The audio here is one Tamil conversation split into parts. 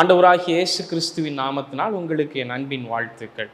ஆண்டவராகிய இயேசு கிறிஸ்துவின் நாமத்தினால் உங்களுக்கு என் அன்பின் வாழ்த்துக்கள்.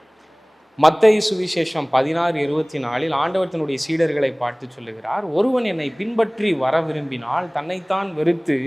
மத்திய சுவிசேஷம் பதினாறு இருபத்தி நாலில் ஆண்டவர் தன்னுடைய சீடர்களை பார்த்து சொல்லுகிறார் ஒருவன் என்னை பின்பற்றி வர விரும்பினால் தன்னைத்தான் வெறுத்து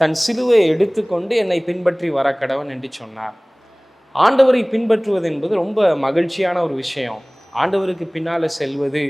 தன் சிலுவை எடுத்துக்கொண்டு என்னை பின்பற்றி வர கடவன் என்று சொன்னார். ஆண்டவரை பின்பற்றுவது என்பது ரொம்ப மகிழ்ச்சியான ஒரு விஷயம். ஆண்டவருக்கு பின்னால் செல்வது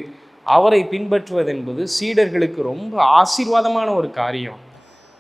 அவரை பின்பற்றுவது என்பது சீடர்களுக்கு ரொம்ப ஆசீர்வாதமான ஒரு காரியம்.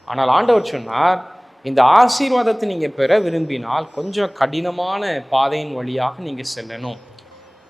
ஆனால் ஆண்டவர் சொன்னார் இந்த ஆசீர்வாதத்தை நீங்கள் பெற விரும்பினால் கொஞ்சம் கடினமான பாதையின் வழியாக நீங்கள் செல்லணும்.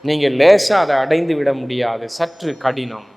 நீங்கள் லேசாக அதை அடைந்து விட முடியாது. சற்று கடினம்.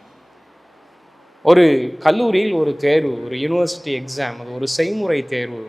ஒரு கல்லூரியில் ஒரு தேர்வு ஒரு யூனிவர்சிட்டி எக்ஸாம் அது ஒரு செய்முறை தேர்வு.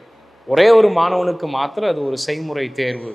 ஒரே ஒரு மாணவனுக்கு மாத்திரம் அது ஒரு செய்முறை தேர்வு.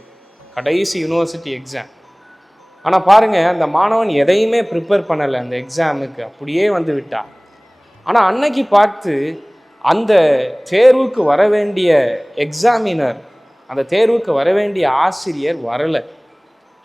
கடைசி யூனிவர்சிட்டி எக்ஸாம் ஆனால் பாருங்கள் அந்த மாணவன் எதையுமே ப்ரிப்பேர் பண்ணலை அந்த எக்ஸாமுக்கு அப்படியே வந்து விட்டான். ஆனால் அன்னைக்கு பார்த்து அந்த தேர்வுக்கு வர வேண்டிய எக்ஸாமினர் அந்த தேர்வுக்கு வர வேண்டிய ஆசிரியர் வரலை.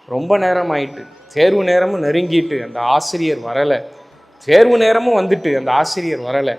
ரொம்ப நேரம் ஆயிட்டு தேர்வு நேரமும் நெருங்கிட்டு அந்த ஆசிரியர் வரலை. தேர்வு நேரமும் வந்துட்டு அந்த ஆசிரியர் வரலை.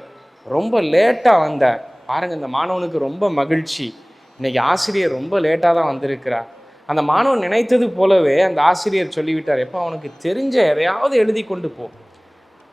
ரொம்ப லேட்டாக வந்தார் பாருங்க இந்த மாணவனுக்கு ரொம்ப மகிழ்ச்சி. இன்னைக்கு ஆசிரியர் ரொம்ப லேட்டாக தான் வந்திருக்கிறார் அந்த மாணவன் நினைத்தது போலவே அந்த ஆசிரியர் சொல்லிவிட்டார் எப்போ அவனுக்கு தெரிஞ்ச எதையாவது எழுதி கொண்டு போ.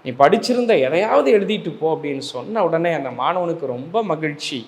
நீ படிச்சிருந்த எதையாவது எழுதிட்டு போ அப்படின்னு சொன்ன உடனே அந்த மாணவனுக்கு ரொம்ப மகிழ்ச்சி.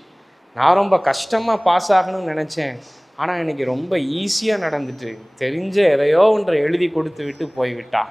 நான் ரொம்ப கஷ்டமாக பாஸ் ஆகணும்னு நினச்சேன். ஆனால் எனக்கு ரொம்ப ஈஸியாக நடந்துட்டு தெரிஞ்ச எதையோ ஒன்றை எழுதி கொடுத்து விட்டு போய்விட்டா.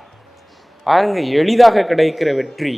பாருங்க எளிதாக கிடைக்கிற வெற்றி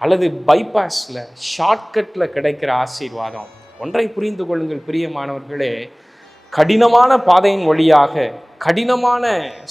அல்லது பைபாஸில் ஷார்ட்கட்டில் கிடைக்கிற ஆசீர்வாதம். ஒன்றை புரிந்து கொள்ளுங்கள் பிரியமானவர்களே கடினமான பாதையின் வழியாக கடினமான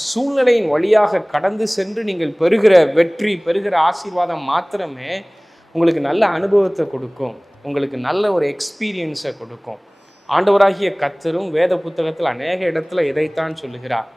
சூழ்நிலையின் வழியாக கடந்து சென்று நீங்கள் பெறுகிற வெற்றி பெறுகிற ஆசீர்வாதம் மாத்திரமே உங்களுக்கு நல்ல அனுபவத்தை கொடுக்கும். உங்களுக்கு நல்ல ஒரு எக்ஸ்பீரியன்ஸை கொடுக்கும். ஆண்டவராகிய கத்தரும் வேத புத்தகத்தில் அநேக இடத்துல இதைத்தான் சொல்லுகிறார்.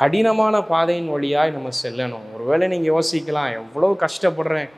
கடினமான பாதையின் வழியாய் நம்ம செல்லணும். ஒருவேளை நீங்கள் யோசிக்கலாம் எவ்வளோ கஷ்டப்படுறேன்?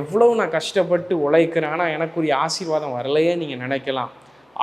எவ்வளோ நான் கஷ்டப்பட்டு உழைக்கிறேன்? ஆனால் எனக்குரிய ஆசீர்வாதம் வரலையே நீங்கள் நினைக்கலாம்.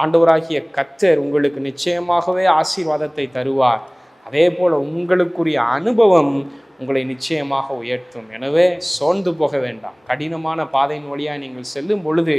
ஆண்டவராகிய கத்தர் உங்களுக்கு நிச்சயமாகவே ஆசீர்வாதத்தை தருவார். அதே போல் உங்களுக்குரிய அனுபவம் உங்களை நிச்சயமாக உயர்த்தும். எனவே சோர்ந்து போக வேண்டாம். கடினமான பாதையின் வழியாக நீங்கள் செல்லும் பொழுது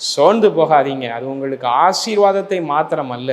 சோர்ந்து போகாதீங்க. அது உங்களுக்கு ஆசீர்வாதத்தை மாத்திரமல்ல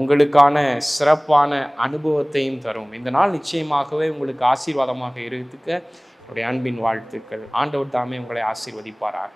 உங்களுக்கான சிறப்பான அனுபவத்தையும் தரும். இந்த நாள் நிச்சயமாகவே உங்களுக்கு ஆசீர்வாதமாக இருக்க என்னுடைய அன்பின் வாழ்த்துக்கள். ஆண்டவர் தாமே உங்களை ஆசீர்வதிப்பாராக.